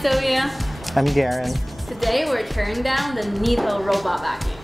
Sylvia. I'm Garen. Today we're tearing down the Neato robot vacuum.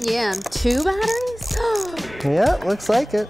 Yeah, two batteries? Yeah, looks like it.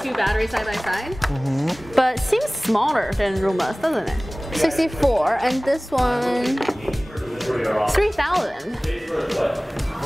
two batteries side by side. Mm-hmm. But seems smaller than Roomba's, doesn't it? 64, and this one 3,000.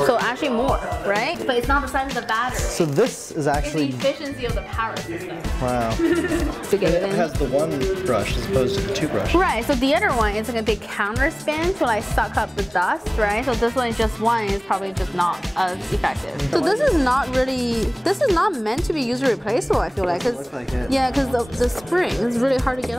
So actually more, right? But it's not the size of the battery. So this is It's actually the efficiency of the power system. wow. To get it It in. has the one brush as opposed to the two brush. Right, so the other one is like a big counter spin to like suck up the dust, right? So this one is just one is probably just not as effective. So this is not really, this is not meant to be user replaceable, I feel like. 'cause- Looks like it. Yeah, because the, the spring is really hard to get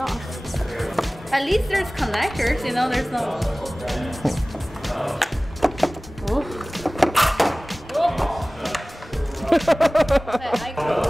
off. At least there's connectors, you know, there's no...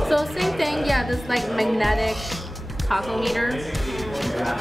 so same thing, yeah, this like magnetic tachometer,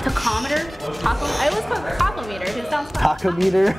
tachometer, tacho. I always call it tachometer. It sounds fun. Taco meter.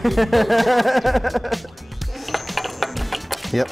yep.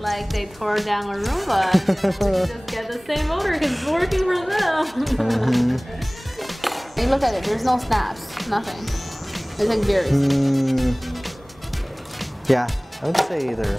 Like they tore down a Roomba. just get the same motor because it's working for them. Hey, look at it. There's no snaps. Nothing. It's like very. Mm, yeah, I would say either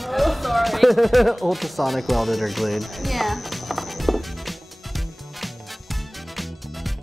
Oh, sorry. ultrasonic welded or glued. yeah.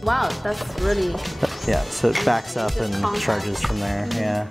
Wow, that's really. Yeah, so it backs up and Compact. charges from there. Mm-hmm. Yeah.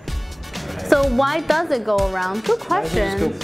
So why does it go around? Good question.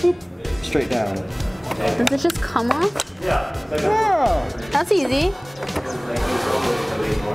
straight down. Does it just come off? Yeah. That's easy.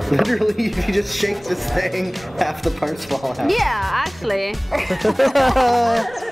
Literally, if you just shake this thing, half the parts fall out. Yeah, actually.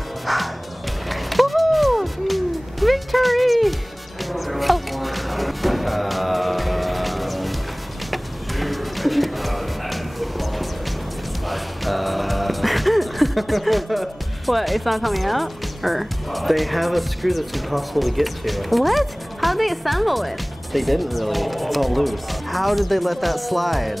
what? It's not coming out? Or They have a screw that's impossible to get to. what? How did they assemble it? They didn't really. It's all loose. How did they let that slide?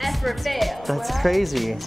As for fail. That's crazy.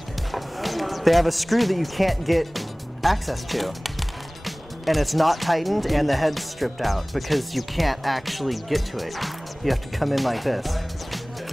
They have a screw that you can't get access to. And it's not tightened and the head's stripped out because you can't actually get to it. You have to come in like this.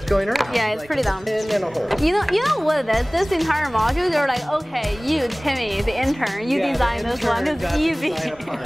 Going around. Yeah, it's pretty dumb. Pin and a hole. You know, you know what it is? This entire module, they were like, okay, you, Timmy, the intern, you Yeah, the designed this one. intern It's got to easy. design a part.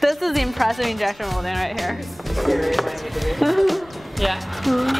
this is the impressive injection molding right here. yeah. Hmm.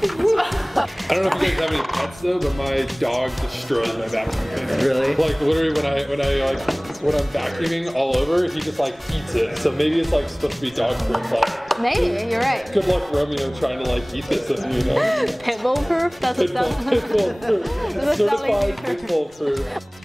I don't know if you guys have any pets though, but my dog destroys my vacuum cleaner. Really? Like literally when I when I like when I'm vacuuming all over, he just like eats it. So maybe it's like supposed to be dog proof. Like, Maybe, you're right. good luck Romeo trying to like eat this thing, you know? Pitbull proof? That's what Pitbull, that pitbull proof. Certified pitbull proof.